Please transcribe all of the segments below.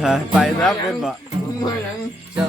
อ่าไปรับเป็นบ่มาหยังเจ้า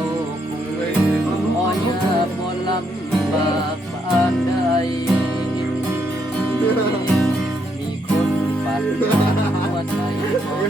คงอ่อนยาบ่ลำบากปานใดมีคนปัดหัวใจ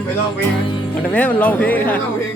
ไปร้องเพลงมันทำให้มันร้องเพลงไปฮะร้องเพลง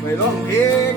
ไปร้องเพลง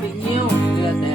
ไปเงี้ยวเหลือแต่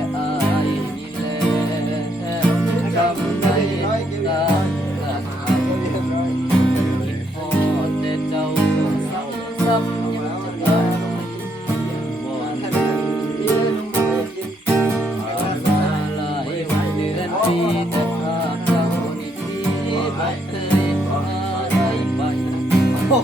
เรา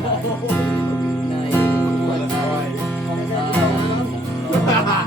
มา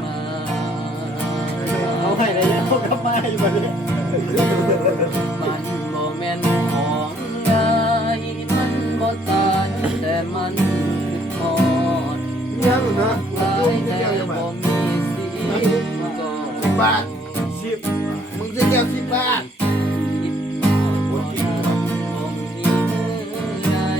เอาให้ได้ยังเขากลับมาอยู่บัดนี้มันบ่แม่นของง่ายมันบ่ตายแต่มันคือทอดเนี่ยมึงนะหลายแต่บ่มีสิก็ สิบบาทสิบมึงจะแก้วสิบบาท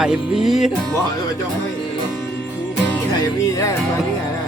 ถ่ายเอ็มวีบอกเลยว่าเจ้าให้นี่ไทยมีได้ตอนนี้ไงนะ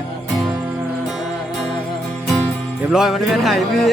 เรียบร้อยมันเป็นถ่ายเอ็มวี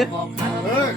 เออ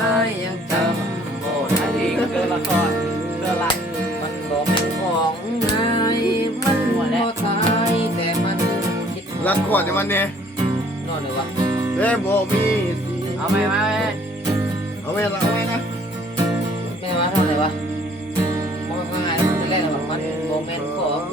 อ้ายยังจำบ่ได้อีกเดือนละครเดือนละมันบ่เป็นของง่ายมันบ่ตายแต่มันคิดฮอดรักขวดในวันนี้นอนเลยวะเด้บ่มีสิเอาไหมมาไหมเอาไว้ละเอาไว้น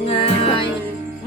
งง่าย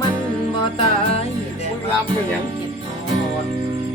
มันบ่ตายแต่มึงรับเป็นหยังคิดฮอด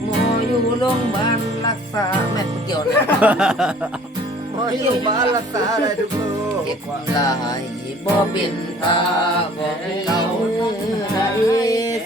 หมออยู่โรงพยาบาลรักษาแม่นเกี่ยวเลยหมออยู่บ้านรักษาได้ทุกโรคเจ็บหลายบ่เป็นตาบ่เก่าได้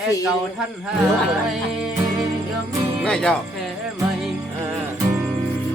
สิเก่าท่านหายก็มีแม่เจ้าแค่ไม่อ่า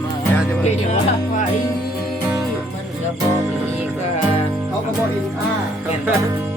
มาแม่จะเกี่มายวไว้มัน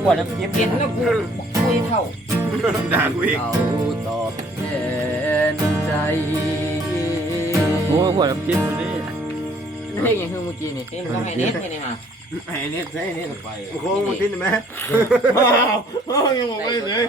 ปวดน้ำเย็บเห็นแล้วกูคุยเท่าด่ากูอีกเอาตอบแทนใจโอ้ปวดน้ำจิ้มวันนี้เพลงอย่างคือเมื่อกี้นี่เพลงต้องให้เน็ตให้นี่มาไอ้เนี่ยใช่เนี่ยไปโอ้โหมึงกินไหมอ้าวอ้าวยังบอกไปเลย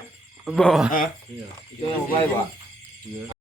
บ่ฮะยังบอกไปบ่